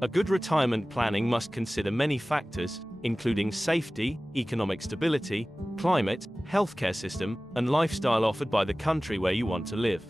A good retirement planning must consider many factors, including safety, economic stability, climate, healthcare system, and lifestyle offered by the country where you want to live.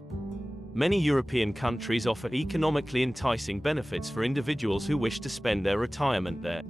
Many European countries offer economically enticing benefits for individuals who wish to spend their retirement there.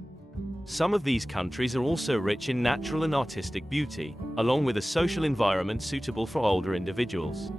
Some of these countries are also rich in natural and artistic beauty, along with a social environment suitable for older individuals.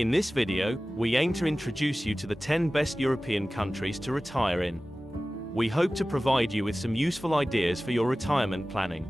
In this video, we aim to introduce you to the 10 best European countries to retire in. We hope to provide you with some useful ideas for your retirement planning.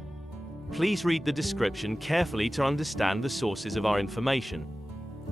Please read the description carefully to understand the sources of our information.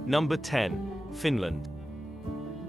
Number 10. Finland.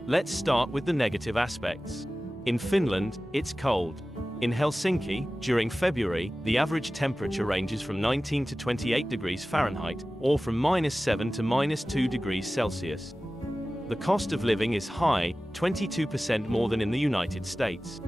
Let's start with the negative aspects. In Finland, it's cold. In Helsinki, during February, the average temperature ranges from 19 to 28 degrees Fahrenheit, or from minus 7 to minus 2 degrees Celsius. The cost of living is high, 22% more than in the United States.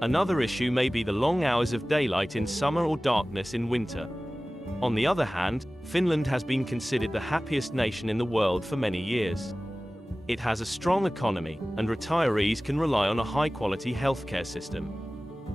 Another issue may be the long hours of daylight in summer or darkness in winter. On the other hand, Finland has been considered the happiest nation in the world for many years. It has a strong economy, and retirees can rely on a high-quality healthcare system.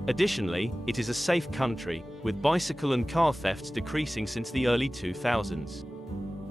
Additionally, it is a safe country, with bicycle and car thefts decreasing since the early 2000s.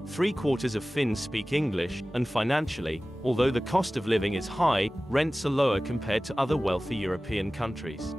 Three quarters of Finns speak English, and financially, although the cost of living is high, rents are lower compared to other wealthy European countries.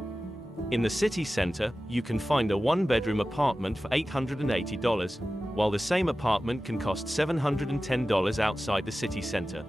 In the city center, you can find a one-bedroom apartment for $880, while the same apartment can cost $710 outside the city center.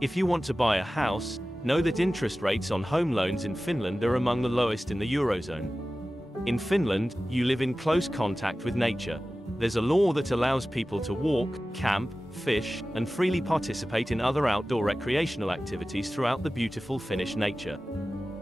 If you want to buy a house, know that interest rates on home loans in Finland are among the lowest in the Eurozone. In Finland, you live in close contact with nature, there's a law that allows people to walk, camp, fish, and freely participate in other outdoor recreational activities throughout the beautiful Finnish nature.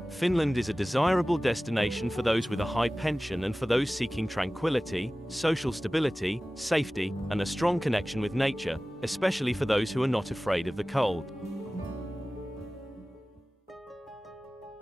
Finland is a desirable destination for those with a high pension and for those seeking tranquility, social stability, safety, and a strong connection with nature, especially for those who are not afraid of the cold.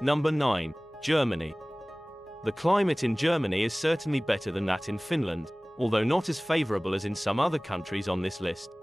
Number 9. Germany. The climate in Germany is certainly better than that in Finland, although not as favorable as in some other countries on this list.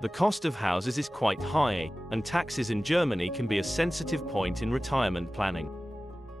The cost of houses is quite high, and taxes in Germany can be a sensitive point in retirement planning.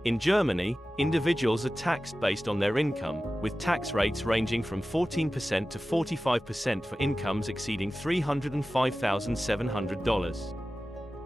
In Germany, individuals are taxed based on their income, with tax rates ranging from 14% to 45% for incomes exceeding $305,700.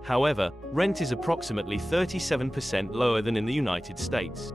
However, rent is approximately 37% lower than in the United States.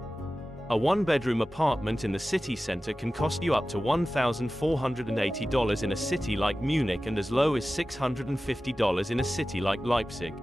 A one-bedroom apartment in the city center can cost you up to $1,480 in a city like Munich and as low as $650 in a city like Leipzig.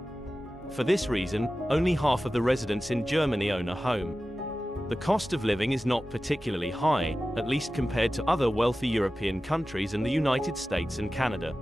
For this reason, only half of the residents in Germany own a home. The cost of living is not particularly high, at least compared to other wealthy European countries and the United States and Canada.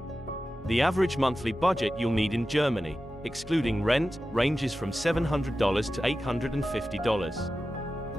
The average monthly budget you'll need in Germany, excluding rent, ranges from $700 to $850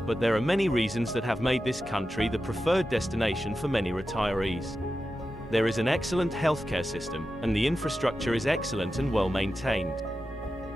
but there are many reasons that have made this country the preferred destination for many retirees. There is an excellent healthcare system, and the infrastructure is excellent and well maintained.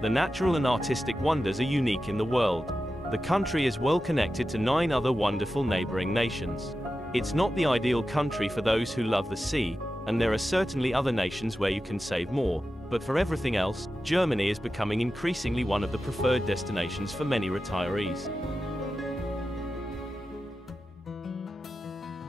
The natural and artistic wonders are unique in the world. The country is well connected to nine other wonderful neighboring nations. It's not the ideal country for those who love the sea, and there are certainly other nations where you can save more, but for everything else, Germany is becoming increasingly one of the preferred destinations for many retirees.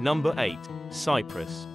Number 8. Cyprus.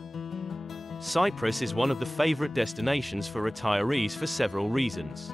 Cyprus is one of the favorite destinations for retirees for several reasons.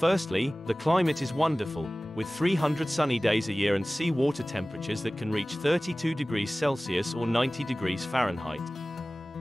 Firstly, the climate is wonderful, with 300 sunny days a year and sea water temperatures that can reach 32 degrees Celsius or 90 degrees Fahrenheit.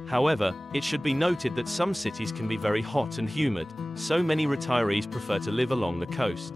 However, it should be noted that some cities can be very hot and humid, so many retirees prefer to live along the coast.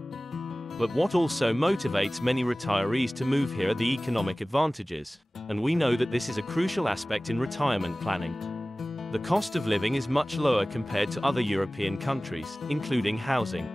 But what also motivates many retirees to move here are the economic advantages, and we know that this is a crucial aspect in retirement planning. The cost of living is much lower compared to other European countries, including housing.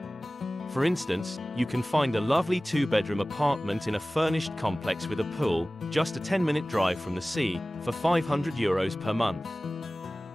For instance, you can find a lovely two-bedroom apartment in a furnished complex with a pool, just a 10-minute drive from the sea, for 500 euros per month.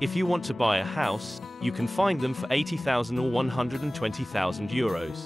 If you want to buy a house, you can find them for 80,000 or 120,000 euros.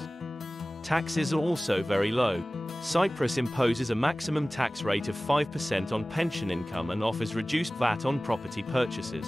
Taxes are also very low. Cyprus imposes a maximum tax rate of 5% on pension income and offers reduced VAT on property purchases.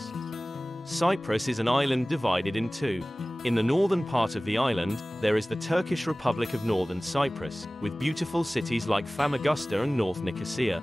Cyprus is an island divided in two. In the northern part of the island, there is the Turkish Republic of Northern Cyprus, with beautiful cities like Famagusta and North Nicosia.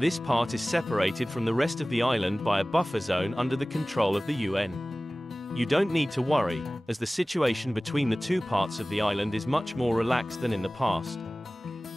This part is separated from the rest of the island by a buffer zone under the control of the UN. You don't need to worry, as the situation between the two parts of the island is much more relaxed than in the past.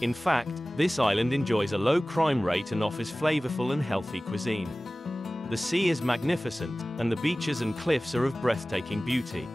In fact, this island enjoys a low crime rate and offers flavorful and healthy cuisine. The sea is magnificent, and the beaches and cliffs are of breathtaking beauty.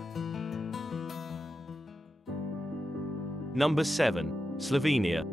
Number 7. Slovenia.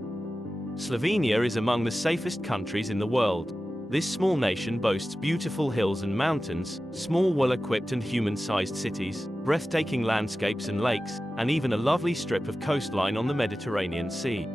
Slovenia is among the safest countries in the world. This small nation boasts beautiful hills and mountains, small well-equipped and human-sized cities, breathtaking landscapes and lakes, and even a lovely strip of coastline on the Mediterranean Sea.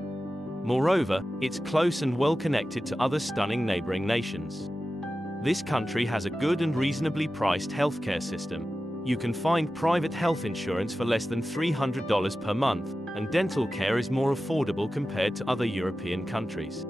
Moreover, it's close and well connected to other stunning neighboring nations. This country has a good and reasonably priced healthcare system, you can find private health insurance for less than $300 per month, and dental care is more affordable compared to other European countries.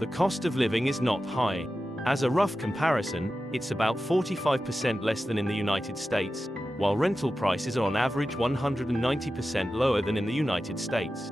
The cost of living is not high. As a rough comparison, it's about 45% less than in the United States, while rental prices are on average 190% lower than in the United States.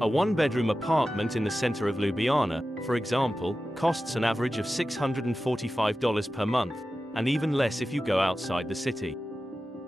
A one-bedroom apartment in the center of Ljubljana, for example, costs an average of $645 per month, and even less if you go outside the city.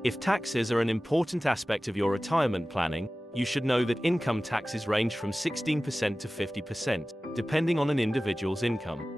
If taxes are an important aspect of your retirement planning, you should know that income taxes range from 16% to 50%, depending on an individual's income.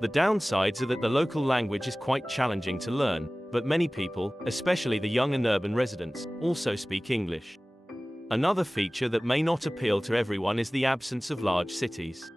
The downsides are that the local language is quite challenging to learn, but many people, especially the young and urban residents, also speak English. Another feature that may not appeal to everyone is the absence of large cities.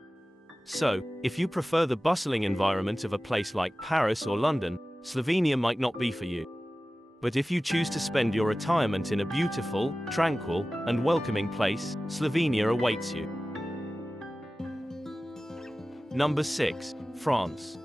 So, if you prefer the bustling environment of a place like Paris or London, Slovenia might not be for you. But if you choose to spend your retirement in a beautiful, tranquil, and welcoming place, Slovenia awaits you. Number 6. France.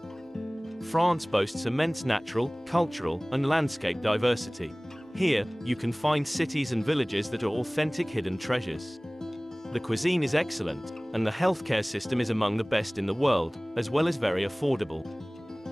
France boasts immense natural, cultural, and landscape diversity. Here, you can find cities and villages that are authentic hidden treasures. The cuisine is excellent, and the healthcare system is among the best in the world, as well as very affordable.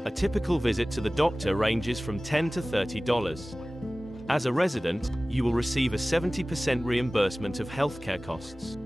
A typical visit to the doctor ranges from 10 to $30. As a resident, you will receive a 70% reimbursement of healthcare costs.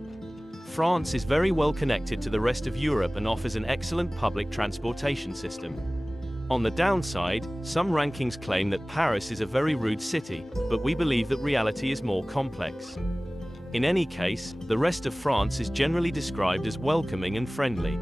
France is very well connected to the rest of Europe and offers an excellent public transportation system. On the downside, some rankings claim that Paris is a very rude city, but we believe that reality is more complex. In any case, the rest of France is generally described as welcoming and friendly.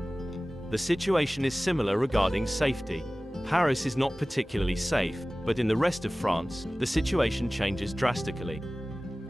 The situation is similar regarding safety. Paris is not particularly safe, but in the rest of France, the situation changes drastically.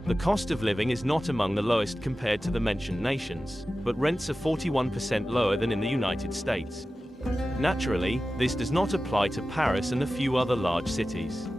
The cost of living is not among the lowest compared to the mentioned nations, but rents are 41% lower than in the United States. Naturally, this does not apply to Paris and a few other large cities.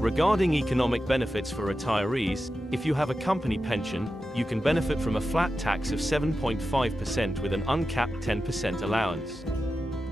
Regarding economic benefits for retirees, if you have a company pension, you can benefit from a flat tax of 7.5% with an uncapped 10% allowance.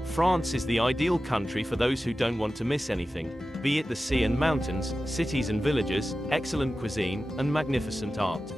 France is the ideal country for those who don't want to miss anything, be it the sea and mountains, cities and villages, excellent cuisine, and magnificent art.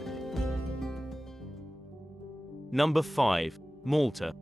Number 5. Malta.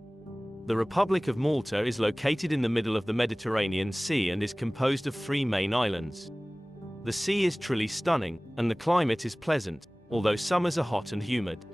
The Republic of Malta is located in the middle of the Mediterranean Sea and is composed of three main islands. The sea is truly stunning, and the climate is pleasant, although summers are hot and humid.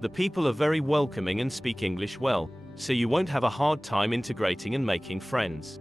The people are very welcoming and speak English well, so you won't have a hard time integrating and making friends.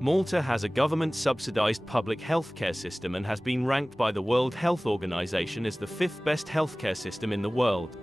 Malta has a government-subsidized public healthcare system and has been ranked by the World Health Organization as the fifth best healthcare system in the world.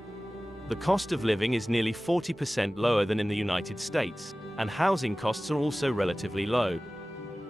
The cost of living is nearly 40% lower than in the United States, and housing costs are also relatively low.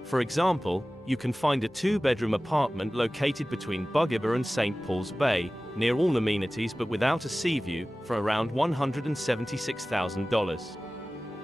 For example, you can find a two-bedroom apartment located between Bugibba and St. Paul's Bay, near all amenities but without a sea view, for around $176,000.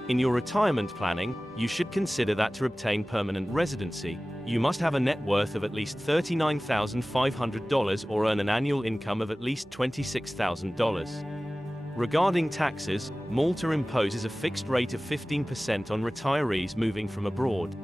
In your retirement planning, you should consider that to obtain permanent residency, you must have a net worth of at least $39,500 or earn an annual income of at least $26,000. Regarding taxes, Malta imposes a fixed rate of 15% on retirees moving from abroad.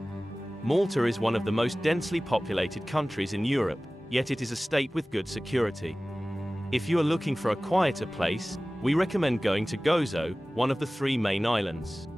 Malta is one of the most densely populated countries in Europe, yet it is a state with good security. If you are looking for a quieter place, we recommend going to Gozo, one of the three main islands.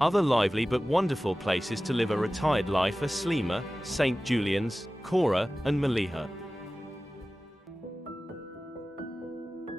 Other lively but wonderful places to live a retired life are Sliema, St. Julian's, Qawra, and Mellieha.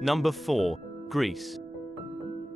Number 4. Greece.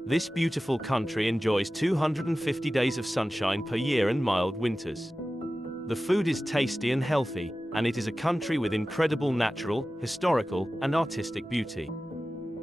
This beautiful country enjoys 250 days of sunshine per year and mild winters. The food is tasty and healthy, and it is a country with incredible natural, historical, and artistic beauty.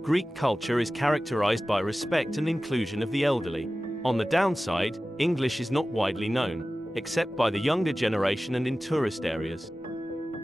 Greek culture is characterized by respect and inclusion of the elderly. On the downside, English is not widely known, except by the younger generation and in tourist areas.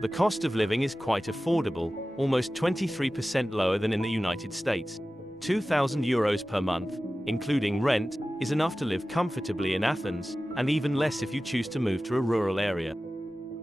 The cost of living is quite affordable, almost 23% lower than in the United States. 2,000 euros per month, including rent, is enough to live comfortably in Athens, and even less if you choose to move to a rural area.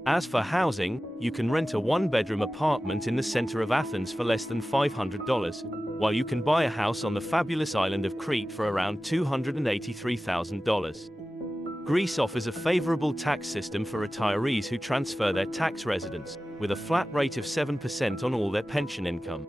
As for housing, you can rent a one-bedroom apartment in the center of Athens for less than $500, while you can buy a house on the fabulous island of Crete for around $283,000. Greece offers a favorable tax system for retirees who transfer their tax residence, with a flat rate of 7% on all their pension income.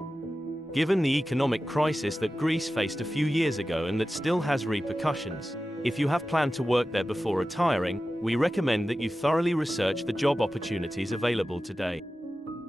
Given the economic crisis that Greece faced a few years ago and that still has repercussions, if you have planned to work there before retiring, we recommend that you thoroughly research the job opportunities available today.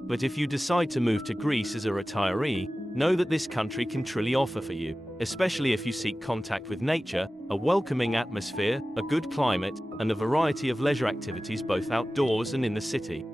But if you decide to move to Greece as a retiree, know that this country can truly offer for you, especially if you seek contact with nature, a welcoming atmosphere, a good climate, and a variety of leisure activities both outdoors and in the city.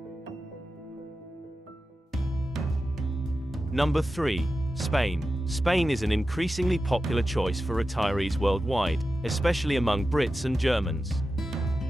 Number 3. Spain. Spain is an increasingly popular choice for retirees worldwide, especially among Brits and Germans.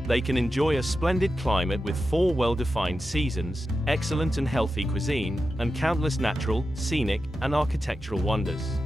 They can enjoy a splendid climate with four well-defined seasons, excellent and healthy cuisine, and countless natural, scenic, and architectural wonders.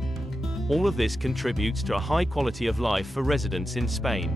All of this contributes to a high quality of life for residents in Spain.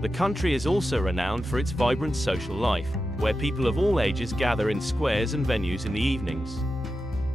The country is also renowned for its vibrant social life, where people of all ages gather in squares and venues in the evenings.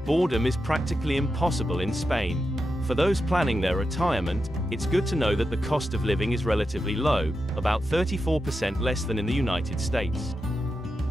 Boredom is practically impossible in Spain. For those planning their retirement, it's good to know that the cost of living is relatively low, about 34% less than in the United States.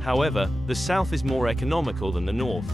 However, the south is more economical than the north.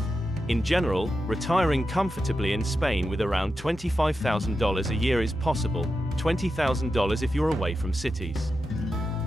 In general, retiring comfortably in Spain with around $25,000 a year is possible, $20,000 if you're away from cities.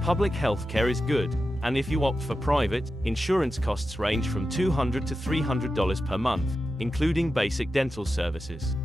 Public health care is good, and if you opt for private, insurance costs range from 200 to $300 per month, including basic dental services.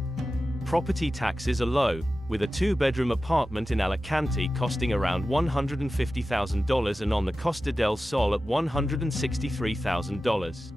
Property taxes are low, with a two-bedroom apartment in Alicante costing around $150,000 and on the Costa del Sol at $163,000.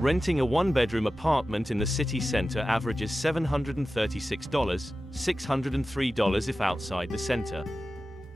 Renting a one-bedroom apartment in the city center averages $736, $603 if outside the center.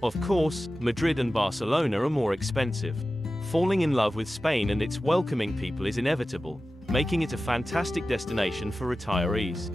Of course, Madrid and Barcelona are more expensive. Falling in love with Spain and its welcoming people is inevitable, making it a fantastic destination for retirees.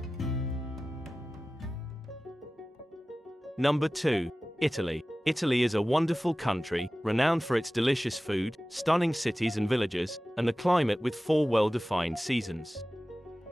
Number 2. Italy. Italy is a wonderful country, renowned for its delicious food, stunning cities and villages, and the climate with four well-defined seasons.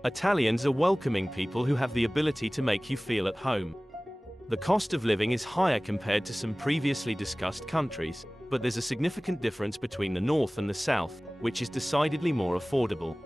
Italians are welcoming people who have the ability to make you feel at home. The cost of living is higher compared to some previously discussed countries, but there's a significant difference between the north and the south, which is decidedly more affordable.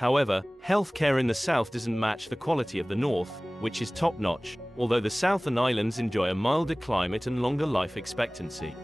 However, healthcare in the south doesn't match the quality of the north, which is top-notch, although the southern islands enjoy a milder climate and longer life expectancy.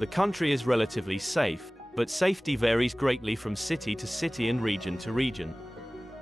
The country is relatively safe, but safety varies greatly from city to city and region to region.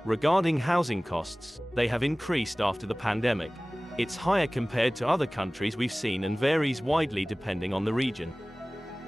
Regarding housing costs, they have increased after the pandemic. It's higher compared to other countries we've seen and varies widely depending on the region.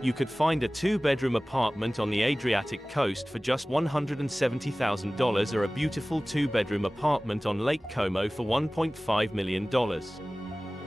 You could find a two-bedroom apartment on the Adriatic coast for just $170,000 or a beautiful two-bedroom apartment on Lake Como for $1.5 million.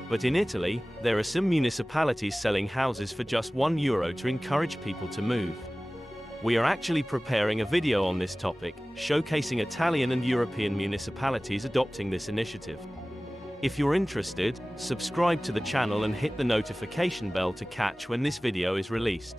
But in Italy, there are some municipalities selling houses for just 1 euro to encourage people to move. We are actually preparing a video on this topic, showcasing Italian and European municipalities adopting this initiative. If you're interested, subscribe to the channel and hit the notification bell to catch when this video is released.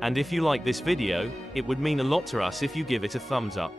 And if you like this video, it would mean a lot to us if you give it a thumbs up.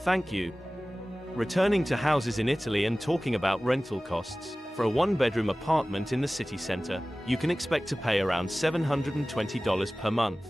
Thank you. Returning to houses in Italy and talking about rental costs, for a one-bedroom apartment in the city center, you can expect to pay around $720 per month.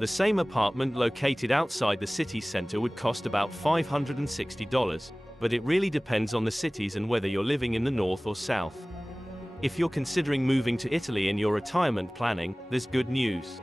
The same apartment located outside the city center would cost about $560, but it really depends on the cities and whether you're living in the north or south. If you're considering moving to Italy in your retirement planning, there's good news.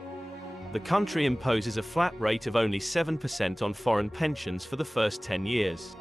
The country imposes a flat rate of only 7% on foreign pensions for the first 10 years.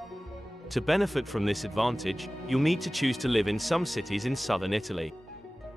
To benefit from this advantage, you'll need to choose to live in some cities in southern Italy.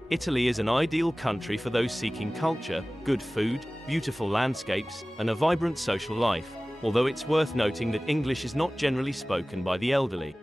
Italy is an ideal country for those seeking culture, good food, beautiful landscapes, and a vibrant social life, although it's worth noting that English is not generally spoken by the elderly.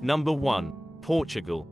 Number 1. Portugal.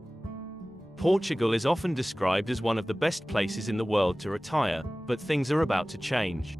Portugal is often described as one of the best places in the world to retire, but things are about to change.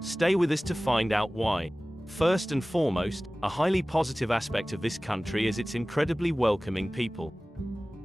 Stay with us to find out why. First and foremost, a highly positive aspect of this country is its incredibly welcoming people.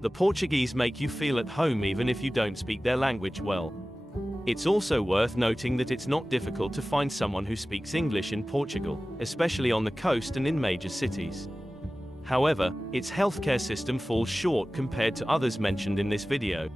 The Portuguese make you feel at home even if you don't speak their language well. It's also worth noting that it's not difficult to find someone who speaks English in Portugal, especially on the coast and in major cities. However, its healthcare system falls short compared to others mentioned in this video.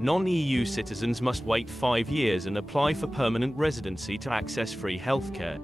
Non-EU citizens must wait five years and apply for permanent residency to access free healthcare.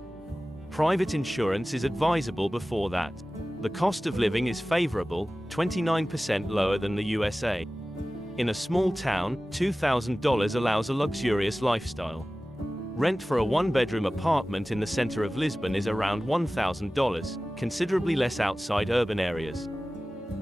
Private insurance is advisable before that. The cost of living is favorable, 29% lower than the USA. In a small town, $2,000 allows a luxurious lifestyle. Rent for a one-bedroom apartment in the center of Lisbon is around $1,000, considerably less outside urban areas.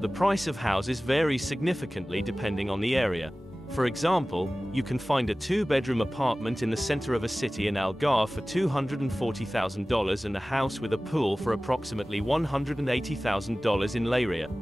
The price of houses varies significantly depending on the area. For example, you can find a two-bedroom apartment in the center of a city in Algarve for $240,000 and a house with a pool for approximately $180,000 in Leiria.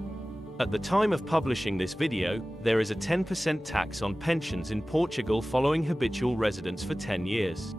At the time of publishing this video, there is a 10% tax on pensions in Portugal following habitual residence for 10 years.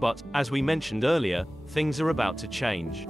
But, as we mentioned earlier, things are about to change.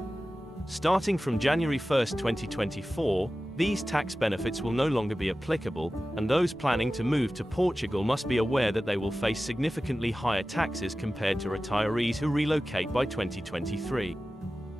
Starting from January 1, 2024, these tax benefits will no longer be applicable, and those planning to move to Portugal must be aware that they will face significantly higher taxes compared to retirees who relocate by 2023.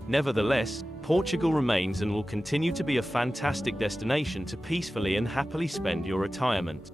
Nevertheless, Portugal remains and will continue to be a fantastic destination to peacefully and happily spend your retirement.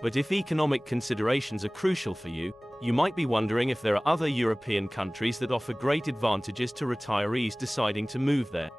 But if economic considerations are crucial for you, you might be wondering if there are other European countries that offer great advantages to retirees deciding to move there.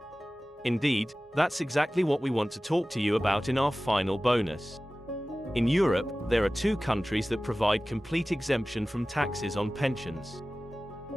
Indeed, that's exactly what we want to talk to you about in our final bonus. In Europe, there are two countries that provide complete exemption from taxes on pensions.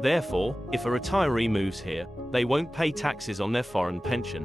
Therefore, if a retiree moves here, they won't pay taxes on their foreign pension.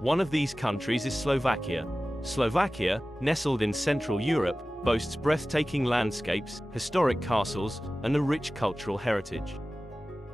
One of these countries is Slovakia. Slovakia, nestled in Central Europe, boasts breathtaking landscapes, historic castles, and a rich cultural heritage.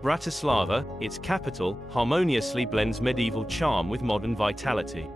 Bratislava, its capital, harmoniously blends medieval charm with modern vitality.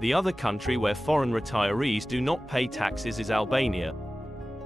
The other country where foreign retirees do not pay taxes is Albania,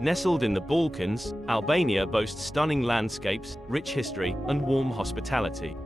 Nestled in the Balkans, Albania boasts stunning landscapes, rich history, and warm hospitality.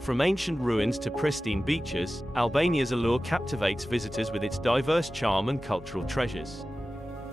From ancient ruins to pristine beaches, Albania's allure captivates visitors with its diverse charm and cultural treasures.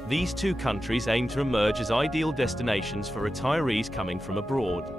These two countries aim to emerge as ideal destinations for retirees coming from abroad.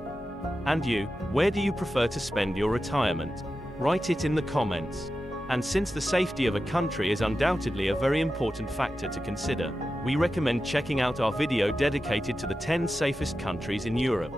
And you, where do you prefer to spend your retirement? Write it in the comments. And since the safety of a country is undoubtedly a very important factor to consider, we recommend checking out our video dedicated to the 10 safest countries in Europe.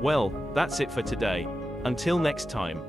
Well, that's it for today. Until next time.